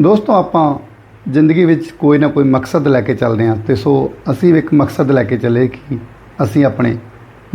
ਦੋਸਤੋ, ਆਪਾਂ ਜ਼ਿੰਦਗੀ ਵਿੱਚ ਕੋਈ ਨਾ ਕੋਈ ਮਕਸਦ ਲੈ ਕੇ ਚੱਲਦੇ ਹਾਂ ਤੇ ਸੋ ਅਸੀਂ ਵੀ ਇੱਕ ਮਕਸਦ ਲੈ ਕੇ ਚੱਲੇ ਕਿ ਅਸੀਂ ਆਪਣੇ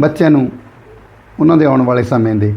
ਬੱਚਿਆਂ ਨੂੰ ਉਹਨਾਂ ਦੇ ਆਉਣ ਵਾਲੇ ਸਮੇਂ ਦੇ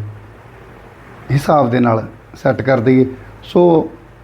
ਹਿਸਾਬ ਦੇ ਨਾਲ ਸੈੱਟ ਕਰ ਦਈਏ। ਸੋ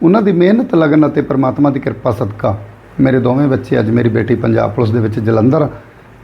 ਉਹਨਾਂ ਦੀ ਮਿਹਨਤ, ਲਗਨ ਅਤੇ ਪ੍ਰਮਾਤਮਾ ਦੀ ਕਿਰਪਾ ਸਦਕਾ ਮੇਰੇ ਦੋਵੇਂ ਬੱਚੇ ਅੱਜ ਮੇਰੀ ਬੇਟੀ ਪੰਜਾਬ ਪੁਲਿਸ ਦੇ ਵਿੱਚ ਜਲੰਧਰ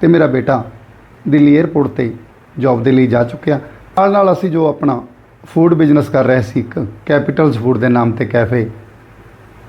ਤੇ ਮੇਰਾ ਬੇਟਾ ਦਿੱਲੀ 에ਅਰਪੋਰਟ ਤੇ ਜੌਬ ਦੇ ਲਈ ਜਾ ਚੁੱਕਿਆ। ਨਾਲ ਨਾਲ ਅਸੀਂ ਜੋ ਆਪਣਾ ਫੂਡ ਬਿਜ਼ਨਸ ਕਰ ਰਹੇ ਸੀ, ਇੱਕ ਕੈਪੀਟਲਸ ਫੂਡ ਦੇ ਨਾਮ ਤੇ ਕੈਫੇ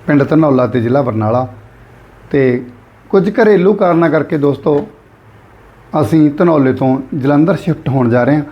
ਪਿੰਡ ਧਨੌਲਾ ਤੇ ਜ਼ਿਲ੍ਹਾ ਬਰਨਾਲਾ ਤੇ ਕੁਝ ਘਰੇਲੂ ਕਾਰਨਾਂ ਕਰਕੇ ਦੋਸਤੋ ਅਸੀਂ ਧਨੌਲੇ ਤੋਂ ਜਲੰਧਰ ਸ਼ਿਫਟ ਹੋਣ ਜਾ ਰਹੇ ਹਾਂ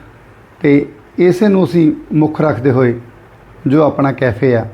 ਤੇ ਇਸੇ ਨੂੰ ਅਸੀਂ ਮੁੱਖ ਰੱਖਦੇ ਹੋਏ ਜੋ ਆਪਣਾ ਕੈਫੇ ਆ,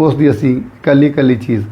ਉਸ ਦੀ ਅਸੀਂ ਕੱਲੀ ਇਕੱਲੀ ਚੀਜ਼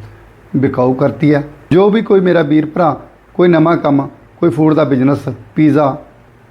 ਵਿਕਾਊ ਕਰਤੀ ਆ। ਜੋ ਵੀ ਕੋਈ ਮੇਰਾ ਵੀਰ ਭਰਾ, ਕੋਈ ਨਵਾਂ ਕੰਮ, ਕੋਈ ਫੂਡ ਦਾ ਬਿਜ਼ਨਸ ਪੀਜ਼ਾ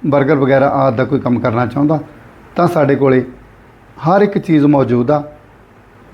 버ਗਰ ਵਗੈਰਾ ਆਦਿ ਦਾ ਕੋਈ ਕੰਮ ਕਰਨਾ ਚਾਹੁੰਦਾ, ਤਾਂ ਸਾਡੇ ਕੋਲੇ ਹਰ ਇੱਕ ਚੀਜ਼ ਮੌਜੂਦ ਆ।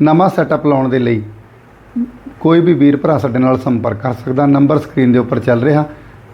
ਨਵਾਂ ਸੈਟਅਪ ਲਾਉਣ ਦੇ ਲਈ ਕੋਈ ਵੀ ਵੀਰ ਭਰਾ ਸਾਡੇ ਨਾਲ ਸੰਪਰਕ ਕਰ ਸਕਦਾ, ਨੰਬਰ ਸਕਰੀਨ ਦੇ ਉੱਪਰ ਚੱਲ ਰਿਹਾ।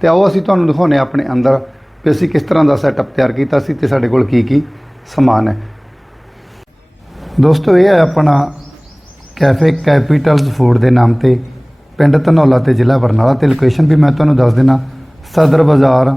ਤੇ ਆਓ ਅਸੀਂ ਤੁਹਾਨੂੰ ਦਿਖਾਉਂਦੇ ਹਾਂ ਆਪਣੇ ਅੰਦਰ ਵੀ ਅਸੀਂ ਕਿਸ ਤਰ੍ਹਾਂ ਦਾ ਸੈਟਅਪ ਤਿਆਰ ਕੀਤਾ ਸੀ ਤੇ ਸਾਡੇ ਕੋਲ ਕੀ ਕੀ ਸਮਾਨ ਹੈ। ਦੋਸਤੋ, ਇਹ ਹੈ ਆਪਣਾ ਕੈਫੇ ਕੈਪੀਟਲਸ ਫੂਡ ਦੇ ਨਾਮ ਤੇ ਪਿੰਡ ਧਨੌਲਾ ਤੇ ਜ਼ਿਲ੍ਹਾ ਬਰਨਾਲਾ ਤੇ ਲੋਕੇਸ਼ਨ ਵੀ ਮੈਂ ਤੁਹਾਨੂੰ ਦੱਸ ਦੇਣਾ ਸਦਰ ਬਾਜ਼ਾਰ,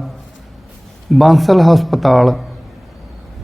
ਬਾਂਸਲ ਹਸਪਤਾਲ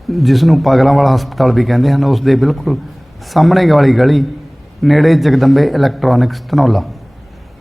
ਜਿਸ ਨੂੰ ਪਾਗਲਾਂ ਵਾਲਾ ਹਸਪਤਾਲ ਵੀ ਕਹਿੰਦੇ ਹਨ, ਉਸ ਦੇ ਬਿਲਕੁਲ ਸਾਹਮਣੇ ਵਾਲੀ ਗਲੀ ਨੇੜੇ ਜਗਦੰਬੇ ਇਲੈਕਟ੍ਰੋਨਿਕਸ ਧਨੌਲਾ।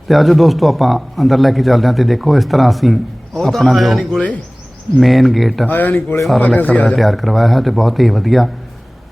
ਤੇ ਆਜੋ ਦੋਸਤੋ ਆਪਾਂ ਅੰਦਰ ਲੈ ਕੇ ਚੱਲਦੇ ਹਾਂ ਤੇ ਦੇਖੋ ਇਸ ਤਰ੍ਹਾਂ ਅਸੀਂ ਆਪਣਾ ਆਇਆ ਨਹੀਂ ਜੋ ਕੋਲੇ। ਮੇਨ ਗੇਟ ਆਇਆ ਨਹੀਂ ਕੋਲੇ ਸਾਰਾ ਲੱਕੜ ਕਹਿੰਦੇ ਦਾ ਤਿਆਰ ਕਰਵਾਇਆ ਹੈ ਤੇ ਬਹੁਤ ਹੀ ਵਧੀਆ।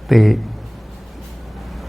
ਤੇ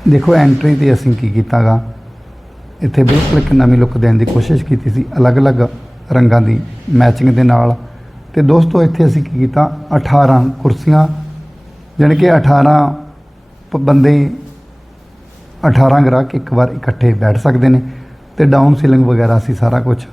ਦੇਖੋ ਐਂਟਰੀ ਤੇ ਅਸੀਂ ਕੀ ਕੀਤਾਗਾ? ਇੱਥੇ ਬਿਲਕੁਲ ਇੱਕ ਨਵੀਂ ਲੁੱਕ ਦੇਣ ਦੀ ਕੋਸ਼ਿਸ਼ ਕੀਤੀ ਸੀ ਅਲੱਗ-ਅਲੱਗ ਰੰਗਾਂ ਦੀ ਮੈਚਿੰਗ ਦੇ ਨਾਲ। ਤੇ ਦੋਸਤੋ ਇੱਥੇ ਅਸੀਂ ਕੀ ਕੀਤਾ? 18 ਕੁਰਸੀਆਂ ਜਾਣੀ ਕਿ 18 ਪ- ਬੰਦੇ 18 ਗ੍ਰਾਹਕ ਇੱਕ ਵਾਰ ਇਕੱਠੇ ਬੈਠ ਸਕਦੇ ਨੇ ਤੇ ਡਾਊਨ ਸੀਲਿੰਗ ਵਗੈਰਾ ਅਸੀਂ ਸਾਰਾ ਕੁਝ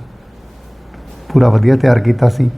ਪੂਰਾ ਵਧੀਆ ਤਿਆਰ ਕੀਤਾ ਸੀ।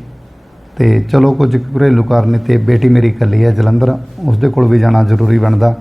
ਤੇ ਚਲੋ ਕੁਝ ਘਰੇਲੂ ਕਾਰਨ ਤੇ ਬੇਟੀ ਮੇਰੀ ਇਕੱਲੀ ਹੈ ਜਲੰਧਰ ਉਸ ਦੇ ਕੋਲ ਵੀ ਜਾਣਾ ਜ਼ਰੂਰੀ ਬਣਦਾ।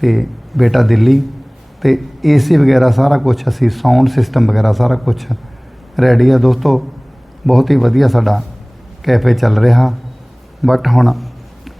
ਤੇ ਬੇਟਾ ਦਿੱਲੀ ਤੇ ਏਸੀ ਵਗੈਰਾ ਸਾਰਾ ਕੁਝ ਅਸੀਂ ਸਾਊਂਡ ਸਿਸਟਮ ਵਗੈਰਾ ਸਾਰਾ ਕੁਝ ਰੈਡੀ ਆ ਦੋਸਤੋ। ਬਹੁਤ ਹੀ ਵਧੀਆ ਸਾਡਾ ਕੈਫੇ ਚੱਲ ਰਿਹਾ। ਬਟ ਹੁਣ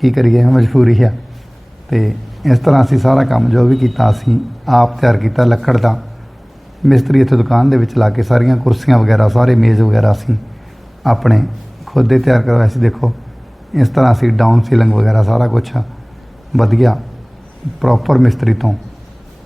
ਕੀ ਕਰੀਏ, ਮਜਬੂਰੀ ਆ। ਤੇ ਇਸ ਤਰ੍ਹਾਂ ਅਸੀਂ ਸਾਰਾ ਕੰਮ ਜੋ ਵੀ ਕੀਤਾ, ਅਸੀਂ ਆਪ ਤਿਆਰ ਕੀਤਾ ਲੱਕੜ ਦਾ। ਮਿਸਤਰੀ ਇੱਥੇ ਦੁਕਾਨ ਦੇ ਵਿੱਚ ਲਾ ਕੇ ਸਾਰੀਆਂ ਕੁਰਸੀਆਂ ਵਗੈਰਾ, ਸਾਰੇ ਮੇਜ਼ ਵਗੈਰਾ ਅਸੀਂ ਆਪਣੇ ਖੁਦ ਦੇ ਤਿਆਰ ਕਰਵਾਏ ਸੀ। ਦੇਖੋ, ਇਸ ਤਰ੍ਹਾਂ ਅਸੀਂ ਡਾਊਨ ਸੀਲਿੰਗ ਵਗੈਰਾ ਸਾਰਾ ਕੁਝ ਵਧੀਆ ਪ੍ਰੋਪਰ ਮਿਸਤਰੀ ਤੋਂ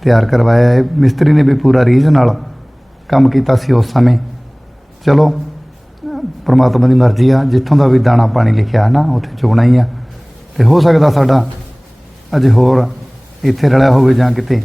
ਤਿਆਰ ਕਰਵਾਇਆ ਹੈ। ਮਿਸਤਰੀ ਨੇ ਵੀ ਪੂਰਾ ਰੀਝ ਨਾਲ ਕੰਮ ਕੀਤਾ ਸੀ ਉਸ ਸਮੇਂ। ਚਲੋ, ਪ੍ਰਮਾਤਮਾ ਦੀ ਮਰਜ਼ੀ ਆ, ਜਿੱਥੋਂ ਦਾ ਵੀ ਦਾਣਾ ਪਾਣੀ ਲਿਖਿਆ ਹੈ ਨਾ, ਉੱਥੇ ਚੁਗਣਾ ਹੀ ਆ। ਤੇ ਹੋ ਸਕਦਾ ਸਾਡਾ ਅਜੇ ਹੋਰ ਇੱਥੇ ਰਲਿਆ ਹੋਵੇ ਜਾਂ ਕਿਤੇ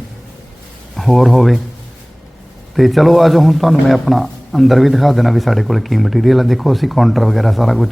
ਹੋਰ ਹੋਵੇ। ਤੇ ਚਲੋ ਅੱਜ ਹੁਣ ਤੁਹਾਨੂੰ ਮੈਂ ਆਪਣਾ ਅੰਦਰ ਵੀ ਦਿਖਾ ਦੇਣਾ ਵੀ ਸਾਡੇ ਕੋਲ ਕੀ ਮਟੀਰੀਅਲ ਆ। ਦੇਖੋ ਅਸੀਂ ਕਾਊਂਟਰ ਵਗੈਰਾ ਸਾਰਾ ਕੁਝ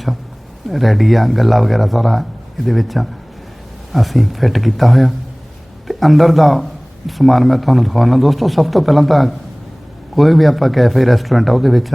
ਰੈਡੀ ਆ, ਗੱਲਾ ਵਗੈਰਾ ਸਾਰਾ ਇਹਦੇ ਵਿੱਚ ਅਸੀਂ ਫਿੱਟ ਕੀਤਾ ਹੋਇਆ। ਤੇ ਅੰਦਰ ਦਾ ਸਮਾਨ ਮੈਂ ਤੁਹਾਨੂੰ ਦਿਖਾਉਣਾ। ਦੋਸਤੋ, ਸਭ ਤੋਂ ਪਹਿਲਾਂ ਤਾਂ ਕੋਈ ਵੀ ਆਪਾਂ ਕੈਫੇ ਰੈਸਟੋਰੈਂਟ ਆ, ਉਹਦੇ ਵਿੱਚ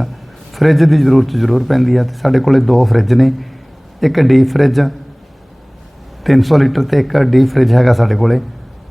ਫ੍ਰਿਜ ਦੀ ਜ਼ਰੂਰਤ ਜ਼ਰੂਰ ਪੈਂਦੀ ਆ। ਤੇ ਸਾਡੇ ਕੋਲੇ ਦੋ ਫ੍ਰਿਜ ਨੇ, ਇੱਕ ਡੀਪ ਫ੍ਰਿਜ 300 ਲੀਟਰ ਤੇ ਇੱਕ ਡੀ ਫ੍ਰਿਜ ਹੈਗਾ ਸਾਡੇ ਕੋਲੇ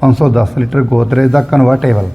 510 ਲੀਟਰ ਗੋਦਰੇਜ ਦਾ ਕਨਵਰਟੇਬਲ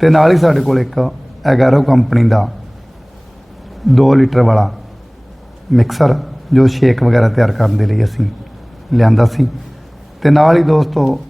ਤੇ ਨਾਲ ਹੀ ਸਾਡੇ ਕੋਲ ਇੱਕ ਐਗਾਰੋ ਕੰਪਨੀ ਦਾ 2 ਲੀਟਰ ਵਾਲਾ ਮਿਕਸਰ ਜੋ ਸ਼ੇਕ ਵਗੈਰਾ ਤਿਆਰ ਕਰਨ ਦੇ ਲਈ ਅਸੀਂ ਲਿਆਂਦਾ ਸੀ। ਤੇ ਨਾਲ ਹੀ ਦੋਸਤੋ,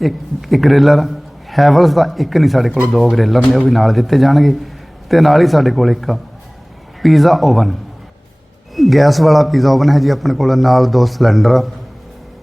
ਇੱਕ ਇੱਕ ਗ੍ਰਿਲਰ, ਹੈਵਲਸ ਦਾ ਇੱਕ ਨਹੀਂ ਸਾਡੇ ਕੋਲ, ਦੋ ਗ੍ਰਿਲਰ ਨੇ ਉਹ ਵੀ ਨਾਲ ਦਿੱਤੇ ਜਾਣਗੇ। ਤੇ ਨਾਲ ਹੀ ਸਾਡੇ ਕੋਲ ਇੱਕ ਪੀਜ਼ਾ ਓਵਨ। ਗੈਸ ਵਾਲਾ ਪੀਜ਼ਾ ਓਵਨ ਹੈ ਜੀ ਆਪਣੇ ਕੋਲ, ਨਾਲ ਦੋ ਸਿਲੰਡਰ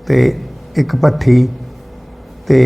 ਤੇ ਇੱਕ ਭੱਠੀ ਤੇ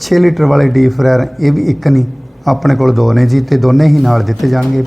6 ਲੀਟਰ ਵਾਲੇ ਡੀਪ ਫਰਾਇਰ, ਇਹ ਵੀ ਇੱਕ ਨਹੀਂ, ਆਪਣੇ ਕੋਲ ਦੋ ਨੇ ਜੀ ਤੇ ਦੋਨੇ ਹੀ ਨਾਲ ਦਿੱਤੇ ਜਾਣਗੇ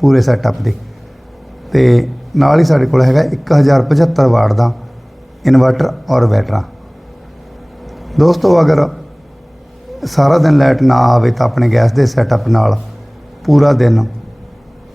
ਪੂਰੇ ਸੈਟਅਪ ਦੇ। ਤੇ ਨਾਲ ਹੀ ਸਾਡੇ ਕੋਲ ਹੈਗਾ 1075 ਵਾਟ ਦਾ ਇਨਵਰਟਰ ਔਰ ਬੈਟਰਾ ਦੋਸਤੋ, ਅਗਰ ਸਾਰਾ ਦਿਨ ਲਾਈਟ ਨਾ ਆਵੇ ਤਾਂ ਆਪਣੇ ਗੈਸ ਦੇ ਸੈਟਅਪ ਨਾਲ ਪੂਰਾ ਦਿਨ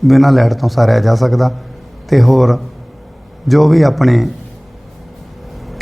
ਬਿਨਾਂ ਲਾਈਟ ਤੋਂ ਸਾਰਿਆ ਜਾ ਸਕਦਾ। ਤੇ ਹੋਰ ਜੋ ਵੀ ਆਪਣੇ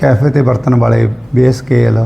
ਕੈਫੇ ਤੇ ਵਰਤਣ ਵਾਲੇ ਬੇਸ ਸਕੇਲ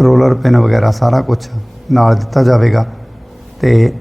ਰੋਲਰ ਪਿਨ ਵਗੈਰਾ ਸਾਰਾ ਕੁਝ ਨਾਲ ਦਿੱਤਾ ਜਾਵੇਗਾ ਤੇ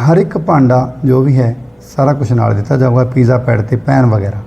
ਹਰ ਇੱਕ ਭਾਂਡਾ ਜੋ ਵੀ ਹੈ, ਸਾਰਾ ਕੁਝ ਨਾਲ ਦਿੱਤਾ ਜਾਊਗਾ ਪੀਜ਼ਾ ਪੈਡ ਤੇ ਪੈਨ ਵਗੈਰਾ।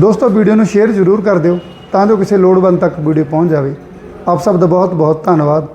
ਦੋਸਤੋ ਵੀਡੀਓ ਨੂੰ ਸ਼ੇਅਰ ਜ਼ਰੂਰ ਕਰ ਦਿਓ ਤਾਂ ਜੋ ਕਿਸੇ ਲੋੜਵੰਦ ਤੱਕ ਵੀਡੀਓ ਪਹੁੰਚ ਜਾਵੇ। ਆਪ ਸਭ ਦਾ ਬਹੁਤ ਬਹੁਤ ਧੰਨਵਾਦ।